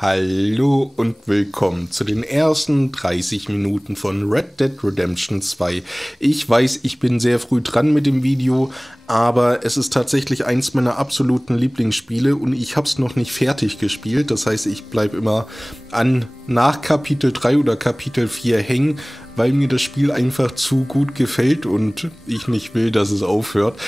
Hallo und willkommen zu den ersten 30 Minuten von Red Dead Redemption 2. Ich weiß, ich bin sehr früh dran mit dem Video, aber es ist tatsächlich eins meiner absoluten Lieblingsspiele und ich habe es noch nicht fertig gespielt. Das heißt, ich bleibe immer an nach Kapitel 3 oder Kapitel 4 hängen, weil mir das Spiel einfach zu gut gefällt und ich nicht will, dass es aufhört.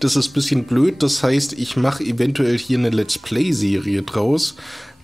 Das ist ein bisschen blöd, das heißt, ich mache eventuell hier eine Let's Play-Serie draus.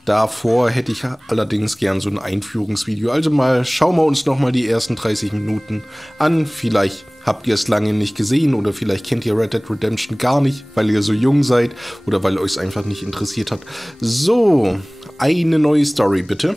Davor hätte ich allerdings gern so ein Einführungsvideo. Also mal schauen wir uns nochmal die ersten 30 Minuten an. Vielleicht habt ihr es lange nicht gesehen oder vielleicht kennt ihr Red Dead Redemption gar nicht, weil ihr so jung seid oder weil euch es einfach nicht interessiert hat. So, eine neue Story bitte.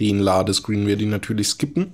Den Ladescreen werde ich natürlich skippen.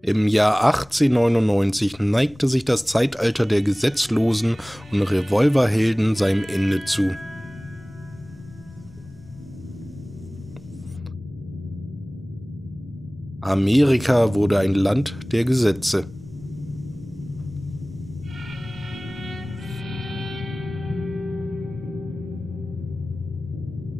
Im Jahr 1899 neigte sich das Zeitalter der Gesetzlosen und Revolverhelden seinem Ende zu. Amerika wurde ein Land der Gesetze.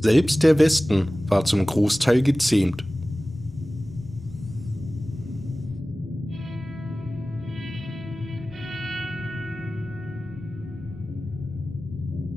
Selbst der Westen war zum Großteil gezähmt.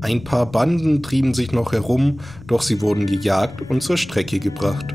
Ein paar Banden trieben sich noch herum, doch sie wurden gejagt und zur Strecke gebracht.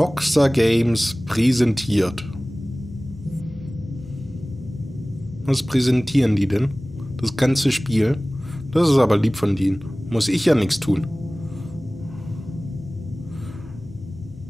Rockstar Games präsentiert. Was präsentieren die denn? Das ganze Spiel? Das ist aber lieb von denen. Muss ich ja nichts tun.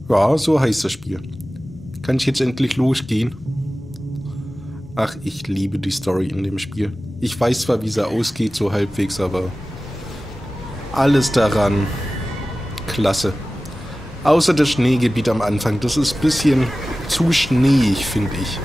Ja, so heißt das Spiel. Kann ich jetzt endlich losgehen? Ach, ich liebe die Story in dem Spiel. Ich weiß zwar, wie sie ausgeht, so halbwegs, aber alles daran. Klasse. Außer das Schneegebiet am Anfang. Das ist ein bisschen zu schneeig, finde ich.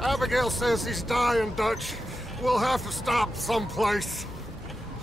Abigail says he's dying, Dutch. We'll have to stop someplace.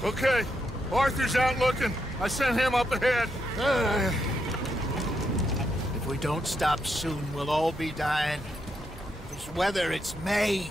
Okay. Arthur's out looking. I sent him up ahead. Uh, If we don't stop soon, we'll all be dying. This weather, it's May.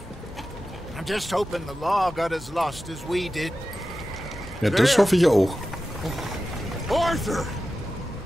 I'm just hoping the law got as lost as we did. Ja, das hoffe ich auch. Arthur!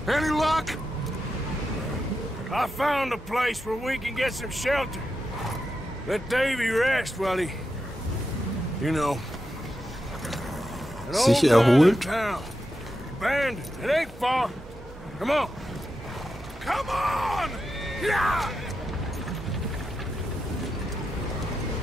Any luck? I found a place where we can get some shelter. Let Davy rest while he... You know. Sich erholt. town. Abandoned. It ain't far. Come on. Come on! Yeah!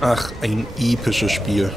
Ach, ein episches Spiel.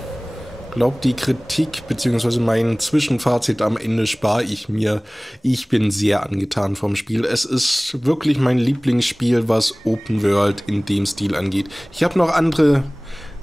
Glaubt die Kritik bzw. mein Zwischenfazit am Ende spare ich mir. Ich bin sehr angetan vom Spiel. Es ist wirklich mein Lieblingsspiel, was Open World in dem Stil angeht. Ich habe noch andere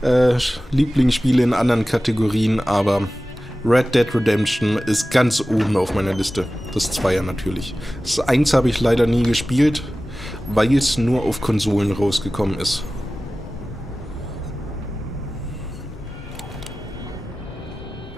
äh, Lieblingsspiele in anderen Kategorien, aber Red Dead Redemption ist ganz oben auf meiner Liste. Das Zweier natürlich. Das Eins habe ich leider nie gespielt, weil es nur auf Konsolen rausgekommen ist.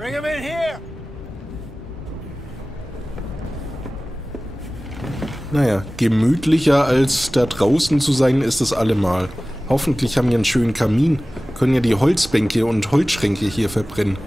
Bring him in here! Naja, gemütlicher als da draußen zu sein ist es allemal. Hoffentlich haben wir einen schönen Kamin. Können ja die Holzbänke und Holzschränke hier verbrennen.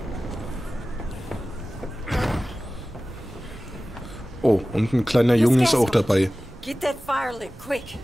Oh, und ein kleiner Junge ist auch dabei. Get that fire lit, quick.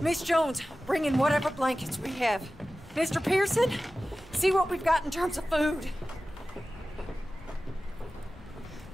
Miss Jones, bring in whatever blankets we have. Mr. Pearson, see what we've got in terms of food.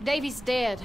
Davy's dead.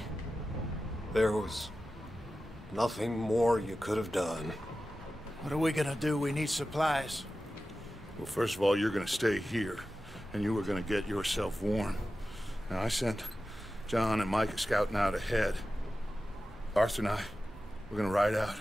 There was nothing more you could have done. What are we gonna do? We need supplies. Well, first of all, you're gonna stay here, and you are gonna get yourself warm. Now, I sent John and Mike scouting out ahead. Arthur and I, we're gonna ride out,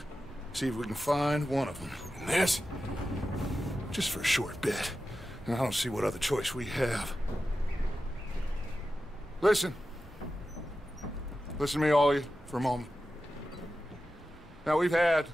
see if we can find one of them. And this, just for a short bit. And I don't see what other choice we have. Listen. Listen to me, all of you, for a moment. Now, we've had,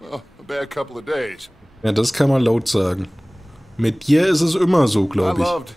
well, a bad couple of days. Ja, das kann man laut sagen. Mit dir ist es immer so, I glaube ich. loved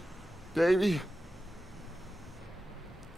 Davy.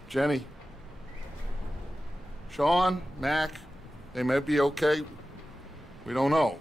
Jenny, Sean, Mac, they may be okay. We don't know.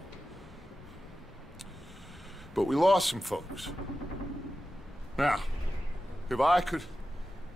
But we lost some folks. Now, if I could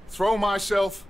throw myself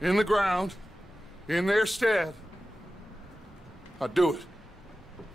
in the ground in their stead, I'd do it.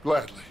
Gladly.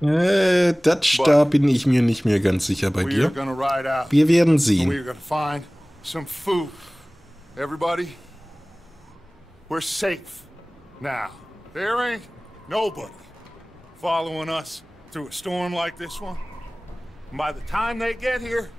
Äh, das, da bin ich mir nicht mehr ganz sicher bei dir. gonna ride out. Wir werden we sehen. are gonna find some food. Everybody, we're safe now. There ain't nobody following us through a storm like this one. And by the time they get here,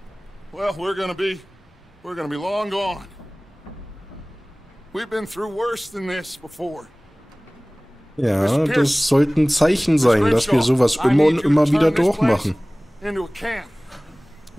well, we're gonna be, we're gonna be long gone. We've been through worse than this before. Ja, das sollten Zeichen sein, dass wir sowas immer und immer wieder durchmachen.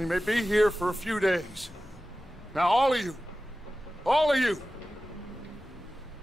We may be here for a few days. Now, all of you, all of you,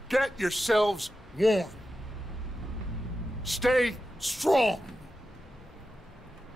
get yourselves warm. Stay strong.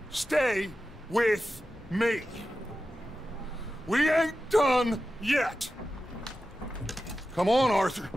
Stay with me. We ain't done yet. Come on, Arthur.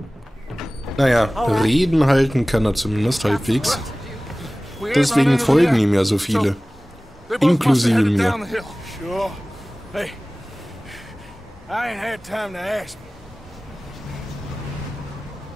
Naja, Reden halten kann er zumindest halbwegs. Deswegen folgen ihm ja so viele. Inklusive mir. I ain't had time to ask.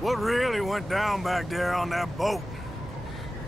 What really went down back there on that boat?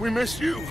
We missed you.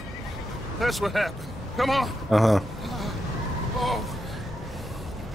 That's what happened. Come on. Aha. Oh,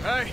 Hey,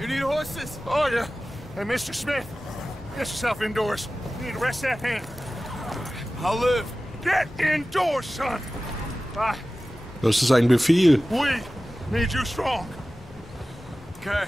you need horses? oh yeah. Hey, Mr. Smith, get yourself indoors. You need to rest that hand. I'll live. Get indoors, son. I, Das ist ein Befehl. we need you strong. Okay.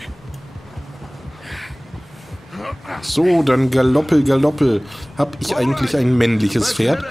So, dann Galoppel, Galoppel. Hab ich eigentlich ein männliches Pferd?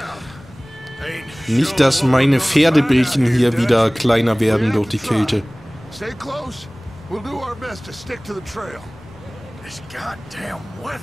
Nicht, dass meine Pferdebällchen hier wieder kleiner werden durch die Kälte. Stay close. We'll do our best to stick to the trail. This goddamn weather.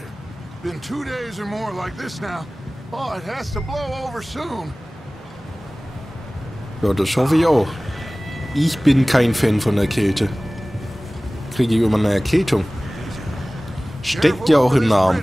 Been two days or more like this now. Oh, it has to blow over soon. Ja, das hoffe ich auch. Ich bin kein Fan von der Kälte. Kriege ich immer eine Erkältung. Steckt ja auch im Namen.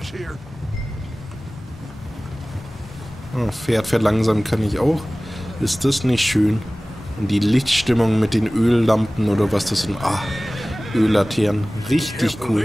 Ah, Pferd verlangsamen kann ich auch. Ist das nicht schön? Und die Lichtstimmung mit den Öllampen oder was das sind. Ah, Öllaternen. Richtig cool.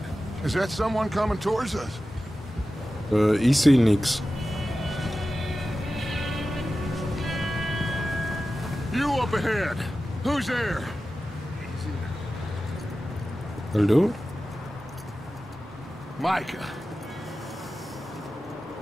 is that someone coming towards us? Äh, ich sehe nix. You up ahead. Who's there? Hallo? Micah.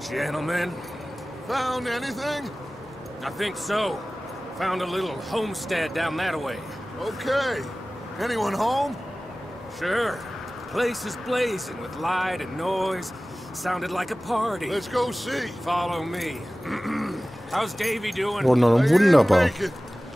Gentlemen, Found anything? I think so. Found a little homestead down that way. Okay. Anyone home? Sure. Place is blazing with light and noise. Sounded like a party. Let's go see. Follow me. How's Davy doing? Oh, na, They wunderbar. make it.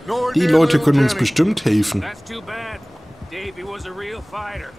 Nor Die Leute können uns bestimmt helfen. That's too bad. Davy was a real fighter.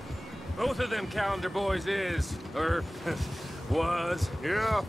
Both of them calendar boys is, or was. Yeah,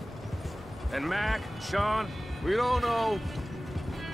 And Mac, Sean, we don't know.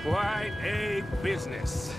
quite a business.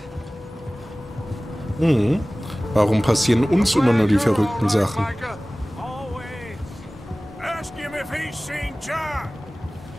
Mhm. Warum passieren uns immer nur die verrückten Sachen? Micah. Always. Ask him if he's seen John.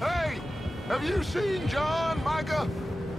Hey, have you seen John, Micah?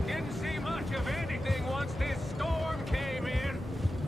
Didn't see much of anything once this storm came in.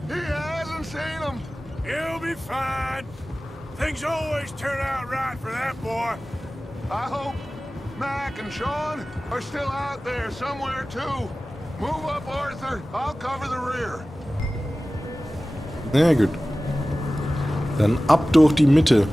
He hasn't seen him. He'll be fine. Things always turn out right for that boy. I hope Mac and Sean are still out there somewhere too. Move up, Arthur. I'll cover the rear. Na ja, gut. Dann ab durch die Mitte.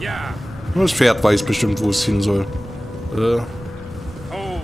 Yeah. Das Pferd weiß bestimmt, wo es hin soll. Äh, Oh,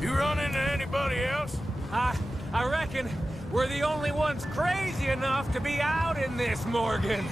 You run into anybody else? I, I reckon we're the only ones crazy enough to be out in this, Morgan.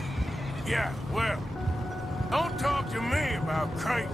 Yeah, well, don't talk to me about crazy.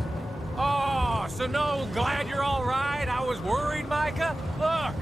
Oh, so no, glad you're all right. I was worried, Micah. Look,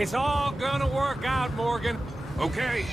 it's all gonna work out, Morgan. Okay,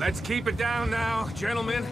let's keep it down now, gentlemen.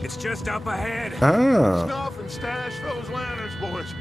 It's just up ahead. Ah, Snuff and stash those lanterns, boys.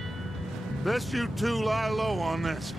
Best you two lie low on this.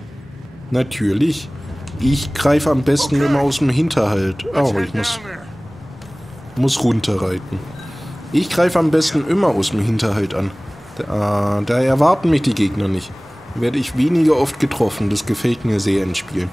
natürlich. Ich greife am besten immer aus dem Hinterhalt. Oh, ich muss, muss runterreiten. Ich greife am besten immer aus dem Hinterhalt an. Da, da erwarten mich die Gegner nicht. Werde ich weniger oft getroffen. Das gefällt mir sehr in Spielen.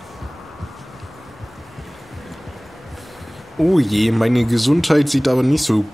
Oh je, meine Gesundheit sieht aber nicht so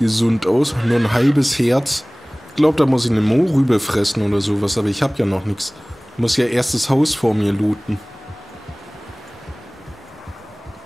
gesund aus. Nur ein halbes Herz. Ich glaube, da muss ich eine Mohrrübe fressen oder sowas, aber ich habe ja noch nichts. Ich muss ja erst das Haus vor mir looten.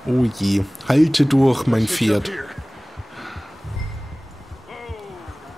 Oh je, halte durch, mein Pferd.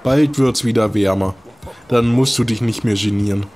Bald wird's wieder wärmer. Dann musst du dich nicht mehr genieren.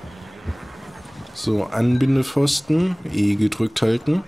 So, Anbindepfosten. E gedrückt halten.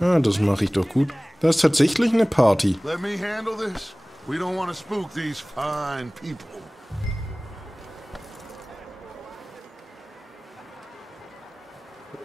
Ah, das mache ich doch gut. Das ist tatsächlich eine Party. Let me handle this. We don't want to spook these fine people.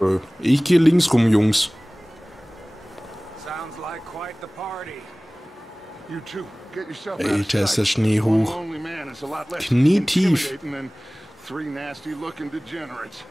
Äh, Ich gehe links rum, Jungs. Alter, ist der. Schnee hoch. Knietief. Three nasty-looking degenerates.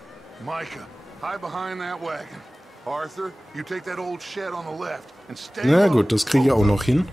Micah, hide behind that wagon. Arthur, you take that old shed on the left and stay Na gut, das kriege ich auch noch hin.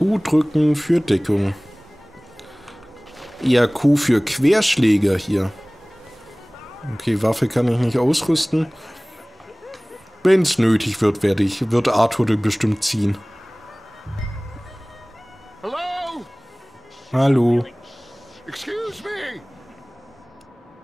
U drücken für Deckung. Ja, Q für Querschläger hier. Okay, Waffe kann ich nicht ausrüsten. Wenn's nötig wird, werde ich, wird Arthur den bestimmt ziehen. Hello? Hallo. Excuse me.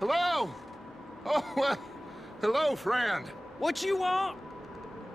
Hello? Oh, well, hello, friend. What you want?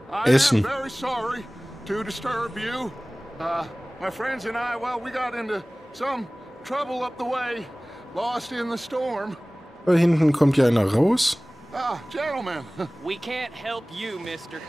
I Essen. am very sorry to disturb you. Uh, my friends and I, well, we got into some trouble up the way, lost in the storm. Da hinten kommt ja einer raus. Ah, gentlemen, We can't help you, mister.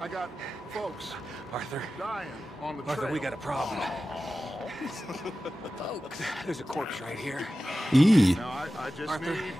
I got folks Arthur, dying on the Arthur, trail. we got a problem. Folks, there's a corpse right here. I. Now, I, I just Arthur, need some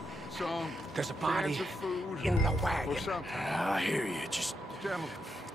there's a body cans of food in the wagon. I hear you. Just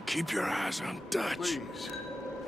keep your eyes on Dutch.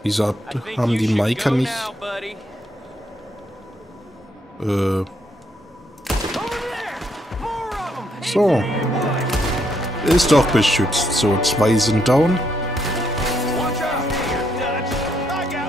Wieso haben die Maika nicht... Äh... So. Ist doch beschützt. So, zwei sind down.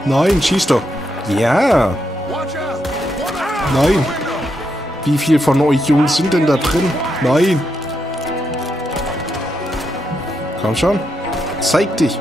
Nein, schieß doch. Ja. Nein. Wie viel von euch Jungs sind denn da drin? Nein. Komm schon. Zeig dich.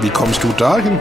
Wie kommst du dahin?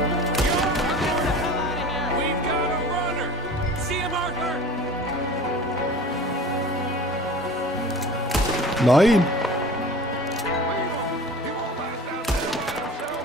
Nein.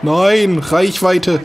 Nein, Reichweite.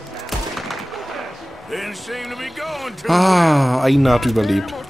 Ah, einer hat überlebt.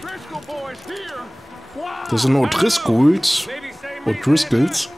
Das sind O'Driscolls. O'Driscolls.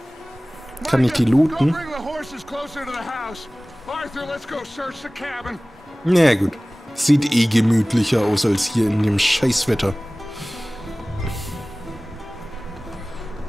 Kann ich die looten? bring the horses closer to the house. Arthur, let's go search the cabin. Na gut. Sieht eh gemütlicher aus als hier in dem Scheißwetter.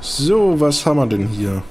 So, was haben wir denn hier?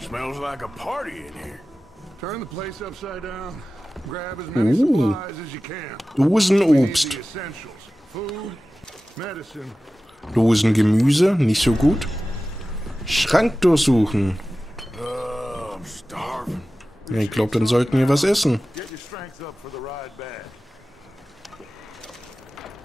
Smells like a party in here. Turn the place upside down. Grab as many supplies as you can. Dosenobst. Food, medicine. Dosengemüse, nicht so gut. Schrank durchsuchen. Oh, ich glaube, dann sollten wir was essen.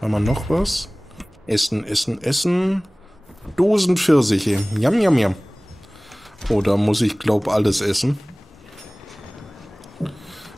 Haben wir noch was? Essen, essen, essen. Dosen Pfirsiche. Jam, jam, jam. Oder muss ich, glaub, alles essen?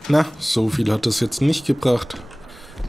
Na, so viel hat das jetzt nicht gebracht.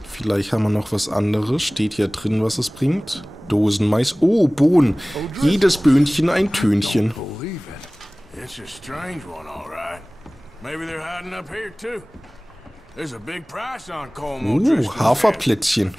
Vielleicht haben wir noch was anderes. Steht hier drin, was es bringt. Dosenmais. Oh, Bohnen. Jedes Böhnchen ein Tönchen. Believe it. It's a strange one, all right. Maybe they're hiding up here, too. There's a big price on Colm Uh. Haferplätzchen.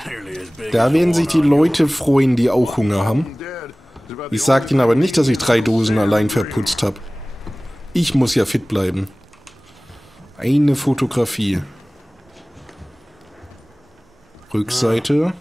Da werden sich die Leute freuen, die auch Hunger haben. Ich sag ihnen aber nicht, dass ich drei Dosen allein verputzt habe. Ich muss ja fit bleiben. Eine Fotografie. Rückseite.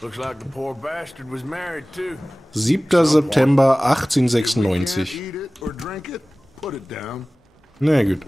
7. September Can't 1896. eat it or drink it, put it down. Na gut.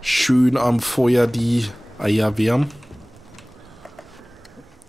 Schön am Feuer die Eier wärmen.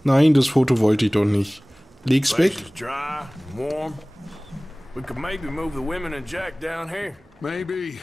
Nein, das Foto wollte ich doch nicht. Leg's weg. We could maybe move the women and Jack down here. Maybe.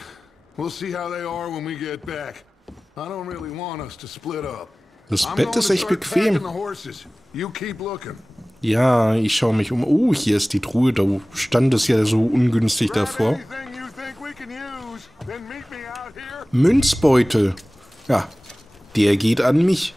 We'll see how they are when we get back. I don't really want us to split up. Das Bett ist echt bequem. Ja, ich schaue mich um. Oh, hier ist die Truhe. Da stand es ja so ungünstig davor. Münzbeutel. Ja, der geht an mich.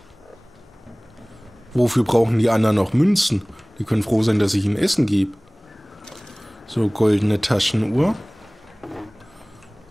Wofür brauchen die anderen noch Münzen? Die können froh sein, dass ich ihnen Essen gebe. So, goldene Taschenuhr.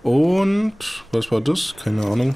Und, was war das? Keine Ahnung.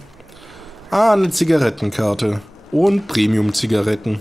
Ah, eine Zigarettenkarte. Und Premium-Zigaretten.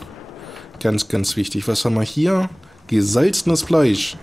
Ganz, ganz wichtig. Was haben wir hier? Gesalzenes Fleisch.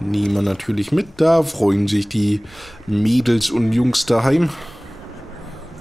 Nehmen wir natürlich mit. Da freuen sich die Mädels und Jungs daheim.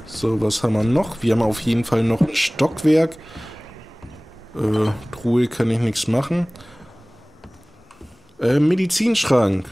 So, was haben wir noch? Wir haben auf jeden Fall noch ein Stockwerk. Äh, Truhe kann ich nichts machen. Äh, Medizinschrank.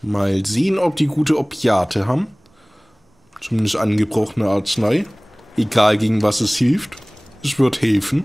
Mal sehen, ob die gute Opiate haben. Zumindest angebrochene Arznei. Egal gegen was es hilft. Es wird helfen.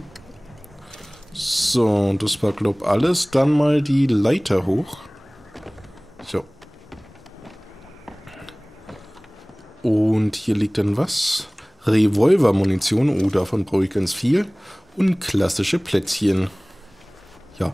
So, das war glaub alles. Dann mal die Leiter hoch. So. Und hier liegt dann was? Revolvermunition. Oh, davon brauche ich ganz viel. Und klassische Plätzchen. Ja,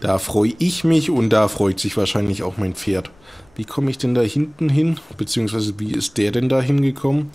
da freue ich mich und da freut sich wahrscheinlich auch mein Pferd. Wie komme ich denn da hinten hin? Beziehungsweise wie ist der denn da hingekommen?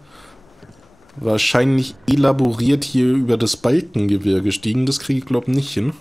Wahrscheinlich elaboriert hier über das Balkengewirr gestiegen. Das kriege ich glaube nicht hin.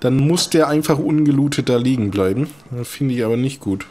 Dann muss der einfach ungelootet da liegen bleiben. Finde ich aber nicht gut.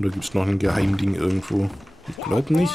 Oder gibt es noch ein Geheimding irgendwo? Ich glaube nicht.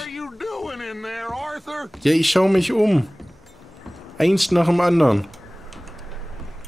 Ja, ich schaue mich um. Eins nach dem anderen.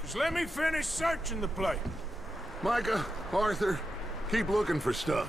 Just let me finish searching the place. Micah, Arthur, keep looking for stuff.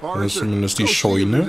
Das ist zumindest die Scheune.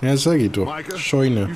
Ja, sag ich doch. Scheune.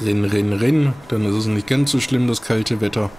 Renn, renn, renn. Dann ist es nicht ganz so schlimm, das kalte Wetter.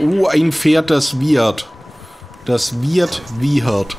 Oh, ein Pferd, das wiehert. Das wiehert, wiehert.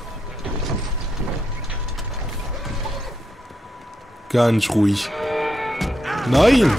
Ganz ruhig. Nein!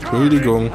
Entschuldigung.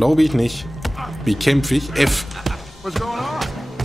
Glaube ich nicht. Wie kämpfe ich? F. What's going on?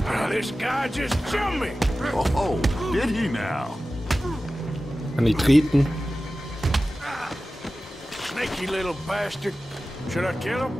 Now, this guy just jumped me. Oh, did he now? Kann ich treten? Sneaky little bastard. Should I kill him?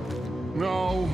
No.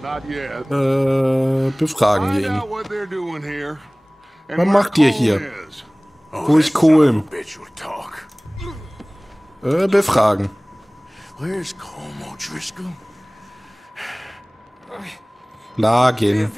Not yet. Äh, befragen wir ihn. out what they're doing here. and Was macht ihr hier? is. Wo ist? Bitch will talk. Äh, befragen. Where's Colm O'Driscoll? Lagen.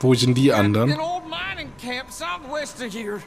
Wo sind die anderen? An old mining camp southwest of here.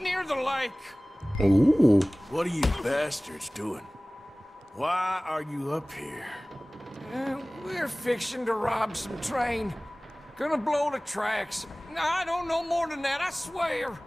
Near the lake. Oh. What are you bastards doing? Why are you up here? Uh, we're fixing to rob some train. Gonna blow the tracks. I don't know more than that, I swear.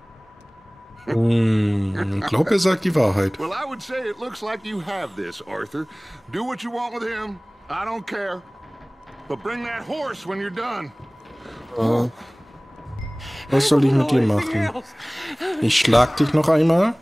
Ich glaube, er sagt die Wahrheit. Well, I would say it looks like you have this, Arthur. Do what you want with him. I don't care. But bring that horse when you're done. Was soll ich mit dir machen? Ich schlag dich noch einmal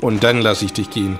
und dann lasse ich dich gehen.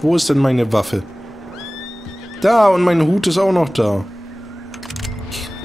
Wo ist denn meine Waffe? Da, und mein Hut ist auch noch da.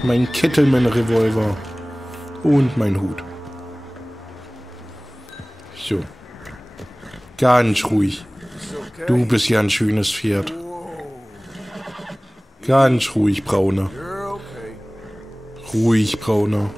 Mein Kettleman-Revolver. Und mein Hut. So. Ganz ruhig. Du bist ja ein schönes Pferd. Ganz ruhig, Brauner. Ruhig, Brauner.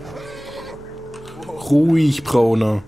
Ruhig, Brauner.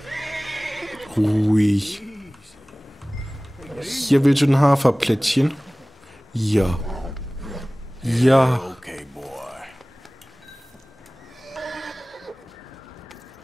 Ruhig. Hier willst du ein Haferplättchen? Ja. Ja. Okay, boy.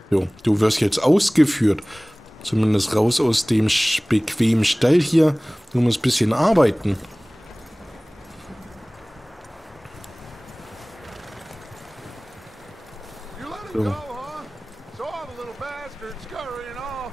Jo, du wirst jetzt ausgeführt. Zumindest raus aus dem sch- bequemen Stall hier. Du musst ein bisschen arbeiten. So.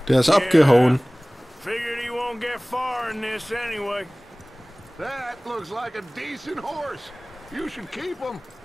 Der ist abgehauen.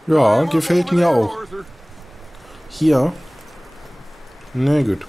Ja, gefällt mir auch. Hier. Na gut.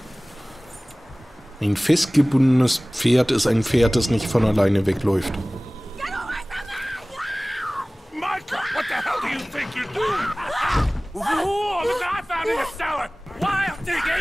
Ein festgebundenes Pferd ist ein Pferd, das nicht von alleine wegläuft.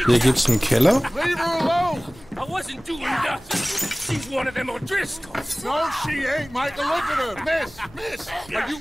Hier gibt's einen Keller. Leave her alone. I wasn't doing nothing. She's one of them O'Driscolls. No, she ain't, Micah. Look at her. Miss, miss. Are you...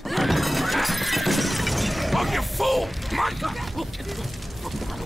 Oh, you fool! Micah!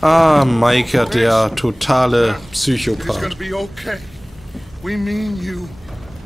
Ah, Maika, der totale Psychopath. be okay. We mean you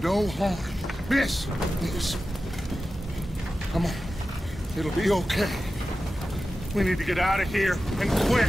no harm. Miss, miss. Come on. It'll be okay. We need to get out of here and quick.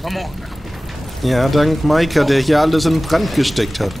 Come on now. Ja, dank Maika, der hier alles in Brand gesteckt hat.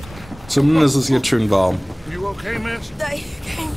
Zumindest ist es jetzt schön warm. You okay, miss? They came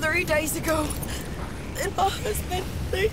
three days ago. And my husband, they...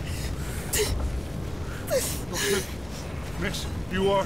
Miss, you are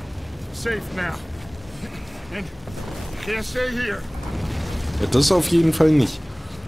safe now. And you can't stay here. Ja, das auf jeden Fall nicht.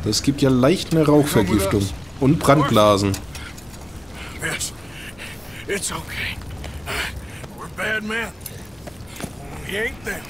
Das gibt ja leicht eine Rauchvergiftung. Und Brandblasen. Miss, it's okay. We're bad men. We ain't them.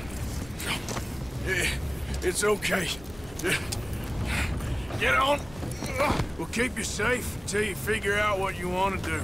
It's okay. Get on. We'll keep you safe until you figure out what you want to do.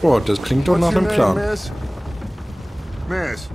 Boah, das klingt doch nach einem Plan. miss? Miss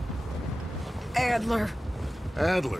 Adler. Adler.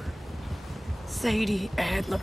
Sadie Adler.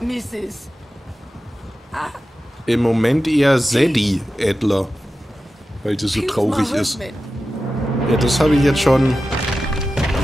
Mrs. Im Moment eher Sadie Adler. Weil sie so traurig ist. Ja, das habe ich jetzt schon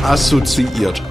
assoziiert.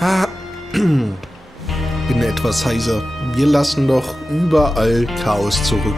Ah, Bin etwas heiser. Wir lassen doch überall Chaos zurück.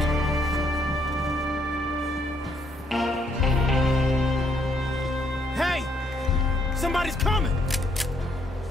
Somebody's coming!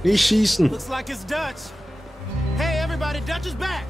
Nicht schießen. Looks like it's Dutch. Hey, everybody, Dutch is back!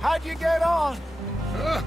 How'd you get on? Uh,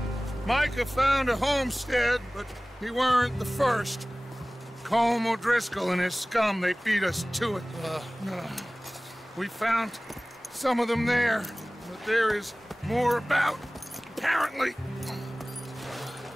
Micah found a homestead, but he weren't the first. Colm O'Driscoll and his scum, they beat us to it. Uh, we found some of them there, but there is more about, apparently.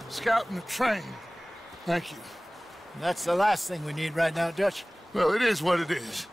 Scouting the train. Thank you. That's the last thing we need right now, Dutch. Well, it is what it is.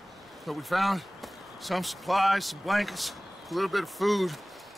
But we found some supplies, some blankets, a little bit of food,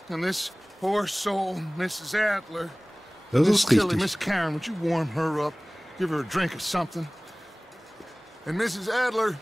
and this poor soul, Mrs. Adler. Das Miss ist Tilly, richtig. Miss Karen, would you warm her up? Give her a drink of something? And Mrs. Adler,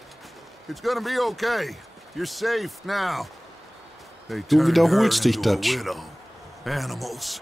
it's gonna be okay. You're safe now. They Du turned her wiederholst dich, into a Dutch. widow. Animals.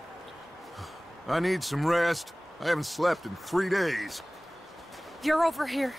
I need some rest. I haven't slept in three days. You're over here.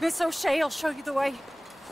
Miss O'Shea will show you the way.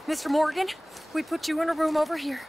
Mr. Morgan, we put you in a room over here.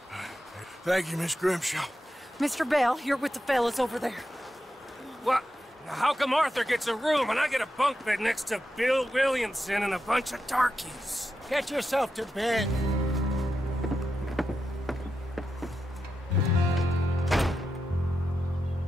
Thank you, Miss Grimshaw. Mr. Bell, you're with the fellas over there. What? How come Arthur gets a room and I get a bunk bed next to Bill Williamson and a bunch of darkies? Get yourself to bed.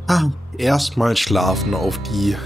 Ah, erstmal schlafen auf die.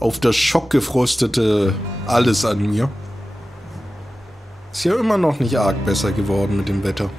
auf das schockgefrostete Alles an mir. Ist ja immer noch nicht arg besser geworden mit dem Wetter.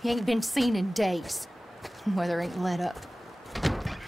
He ain't been seen in days. Weather ain't let up.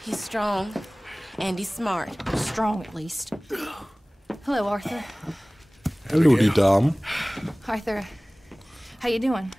He's strong and he's smart. Strong, at least. Hello, Arthur. Hallo, die Damen. Arthur, how you doing?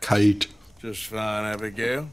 Kalt. Just fine, Abigail.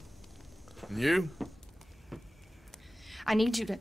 And you? I need you to...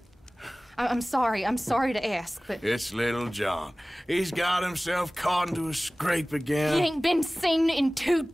I- I'm sorry. I'm sorry to ask, but It's little John. He's got himself caught into a scrape again. he ain't been seen in two...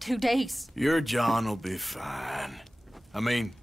two days. Your John will be fine. I mean,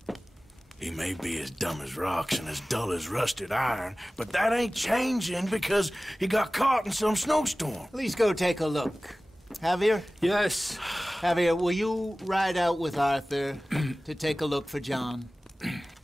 he may be as dumb as rocks and as dull as rusted iron, but that ain't changing because he got caught in some snowstorm. Please go take a look. Javier? Yes. Javier, will you ride out with Arthur to take a look for John?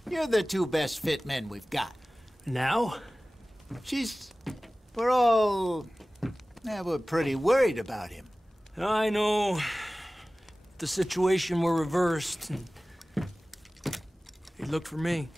You're the two best fit men we've got. Now? She's. We're all. Yeah, we're pretty worried about him. I know. If the situation were reversed. And he'd look for me.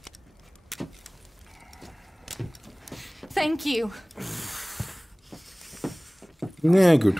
Thank you. Na gut.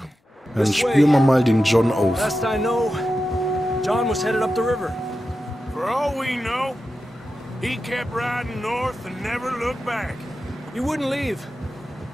Dann spüren wir mal den John auf. Last I know, John was headed up the river. For all we know, he kept riding north and never looked back. He wouldn't leave.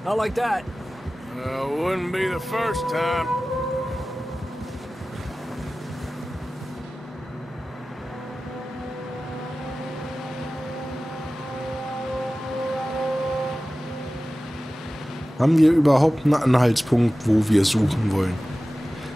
Not like that. Uh, wouldn't be the first time. Haben wir überhaupt einen Anhaltspunkt, wo wir suchen wollen?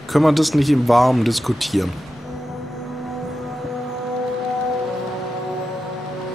Können wir das nicht im Warmen diskutieren?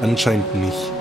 Anscheinend nicht.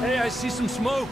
Hey, I see some smoke.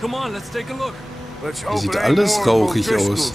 Come on, let's take a look. Let's Hier hope sieht alles rauchig aus.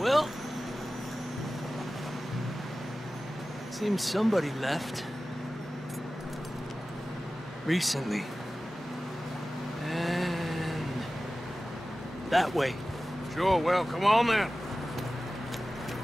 Well, seems somebody left recently. And that way. Sure, well, come on then.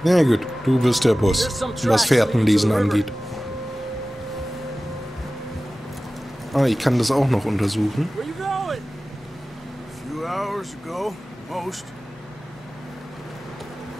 Na gut, du bist der Boss, was Fährtenlesen angeht. Ah, ich kann das auch noch untersuchen.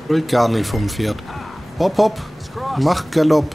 Wollt gar nicht vom Pferd. Hopp, hopp. Mach Galopp.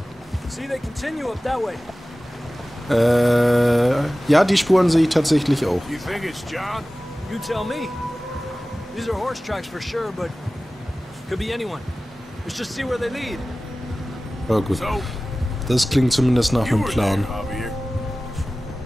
Äh, ja, die Spuren sehe ich tatsächlich auch. You think it's John? You tell me. These are horse tracks for sure, but could be anyone. Let's just see where they lead. Ja gut. So, Das klingt zumindest nach you einem were there, Plan.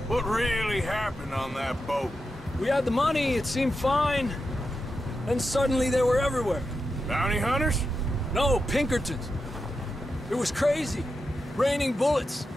What really happened on that boat? We had the money, it seemed fine. Then suddenly they were everywhere. Bounty hunters? No, Pinkertons. It was crazy. Raining bullets.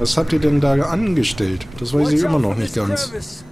Was habt ihr denn da angestellt? Das weiß ich immer noch nicht ganz.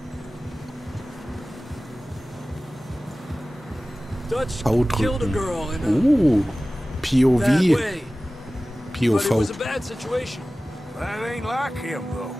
That ain't like him, though.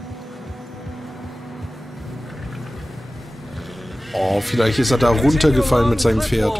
Oh, vielleicht ist er da runtergefallen mit seinem Pferd.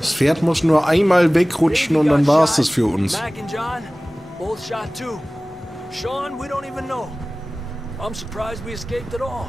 Das Pferd muss nur einmal wegrutschen und dann war es das für uns. Sean, we don't even know. I'm surprised we escaped at all.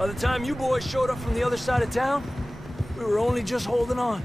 By the time you boys showed up from the other side of town, we were only just holding on.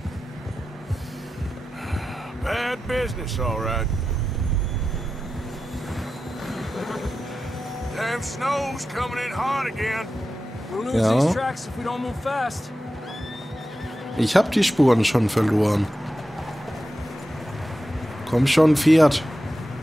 Bad business, all right. Damn snow's coming in hard again. We'll lose Ja. these tracks if we don't move fast. Ich hab die Spuren schon verloren. Komm schon, Pferd.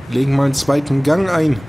Legen mal einen zweiten Gang ein.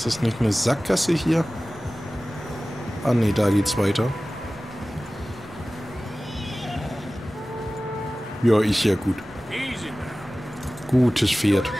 Ist das nicht eine Sackgasse hier? Ah ne, da geht's weiter. Ja, ich ja gut. Gutes Pferd.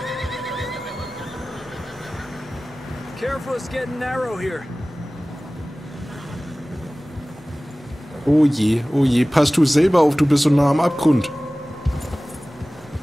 Oh je, oh je, pass du selber auf, du bist so nah am Abgrund.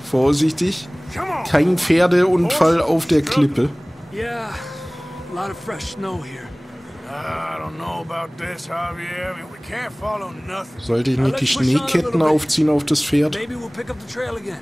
Vorsichtig. Kein Pferdeunfall auf der Klippe. Lot of fresh snow here. I don't know about this, Javier. I mean, we can't follow nothing. Sollte ich nicht die Schneeketten aufziehen auf das Pferd? Maybe we'll pick up the trail again.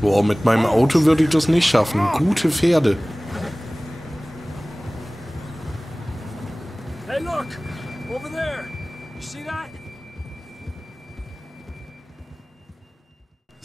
Boah, mit meinem Auto würde ich das nicht schaffen. Gute Pferde. Hey, look! Over there! You see that?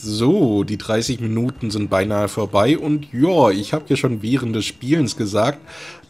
So, die 30 Minuten sind beinahe vorbei und ja, ich habe ja schon während des Spielens gesagt,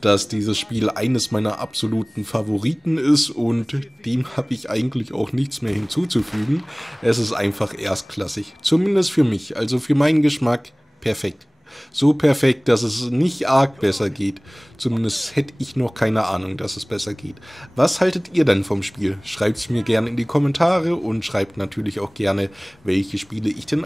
dass dieses Spiel eines meiner absoluten Favoriten ist und dem habe ich eigentlich auch nichts mehr hinzuzufügen. Es ist einfach erstklassig, zumindest für mich, also für meinen Geschmack perfekt. So perfekt, dass es nicht arg besser geht. Zumindest hätte ich noch keine Ahnung, dass es besser geht. Was haltet ihr denn vom Spiel? Schreibt es mir gerne in die Kommentare und schreibt natürlich auch gerne, welche Spiele ich denn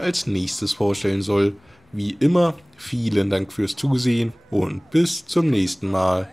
als nächstes vorstellen soll. Wie immer, vielen Dank fürs Zusehen und bis zum nächsten Mal.